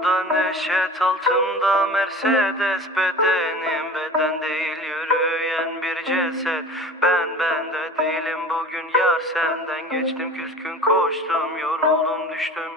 Radyoda neşet altımda Mercedes bedenim. Beden değil yürüyen bir ceset. Ben bende değilim bugün yar senden. Geçtim küskün koştum yoruldum düştüm.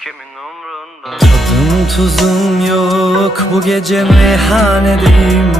Kimin umrunda? Tadım tuzum yok bu gece meyhanedeyim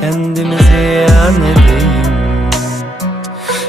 Kendimi ziyan edeyim.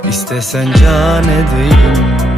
İstesen can edeyim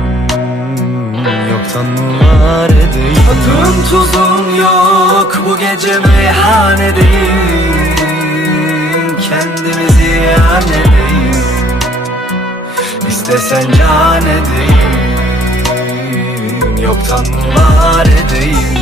Yoktan mı var edeyim Tadım tuzum yok bu gece meyhanedeyim Kendimi ziyan edeyim İstesen can edeyim Yoktan var edeyim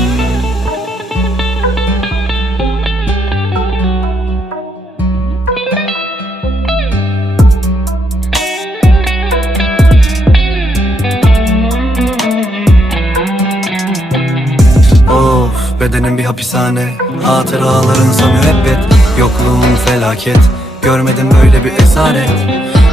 bedenim bir hapishane. Hatıralarınsa müebbet Yokluğun felaket. Görmedim böyle bir esaret.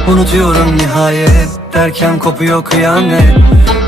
Unutuyorum nihayet Derken kopuyor kıyamet.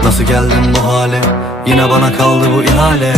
Nasıl geldim bu hale? Yine bana kaldı bu ihale.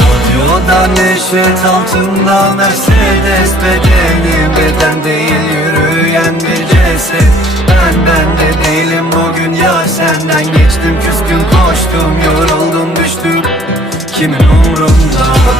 Radyoda neşet altında Mercedes bedenim. Beden değil yürüyen bir ceset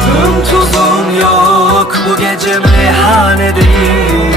Tadım tuzum yok Bu gece meyhanedeyim.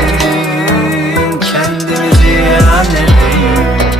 Kendimi ziyan edeyim.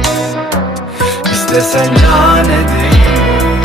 İstesen can edeyim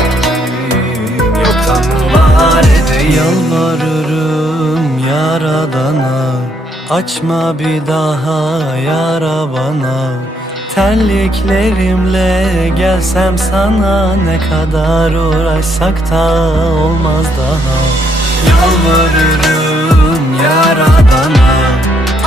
Yoktan var edeyim. Yalvarırım yaradana Açma bir daha yara bana Terliklerimle gelsem sana Ne kadar uğraşsak da olmaz daha. Yalvarırım yaradana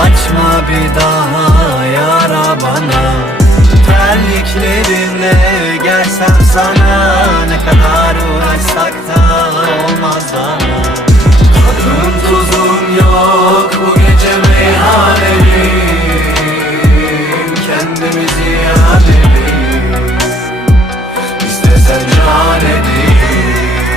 Açma bir daha yara bana. Terliklerimle gelsem sana Ne kadar uğraşsak da olmaz bana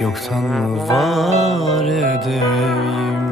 Yoktan mı var edeyim?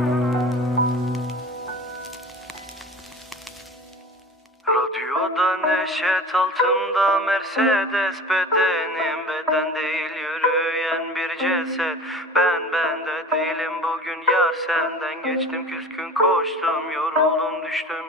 Radyoda neşet altımda Mercedes bedenim. Beden değil yürüyen bir ceset. Ben bende değilim bugün yar senden. Geçtim küskün koştum yoruldum düştüm.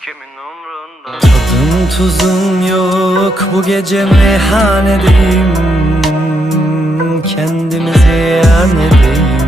Kimin umrunda? Tadım tuzum yok bu gece meyhanedeyim Kendimi ziyan edeyim.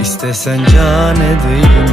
İstesen can edeyim.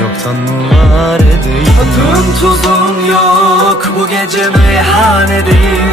Yoktan mı var edeyim. Tadım tuzum yok bu gece meyhanedeyim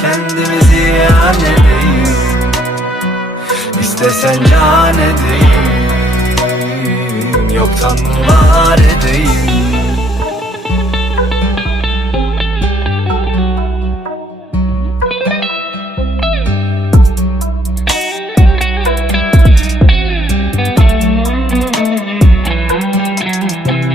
Kendimi ziyan edeyim. İstesen can edeyim. Yoktan var edeyim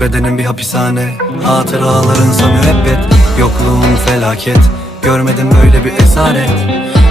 bedenim bir hapishane Hatıralarınsa müebbet Yokluğun felaket. Görmedim böyle bir esaret.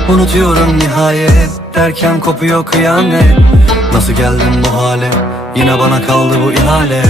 Unutuyorum nihayet Derken kopuyor kıyamet. Nasıl geldim bu hale? Yine bana kaldı bu ihale.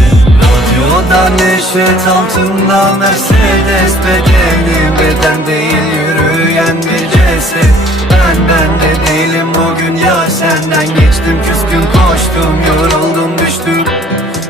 Radyoda neşet altında Mercedes bedenim Beden değil yürüyen bir ceset. Ben ben de değilim bugün ya Senden geçtim küskün koştum Yoruldum düştüm.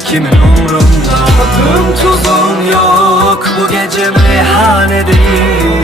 Kimin umrunda Tadım tuzum yok Bu gece meyhanedeyim.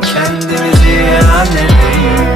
Kendimi ziyan edeyim.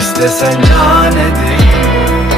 İstesen can edeyim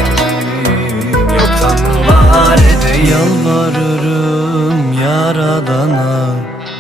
Yoktan var edeyim Yalvarırım yaradana.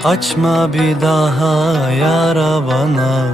Açma bir daha yara bana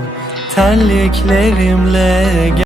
Terliklerimle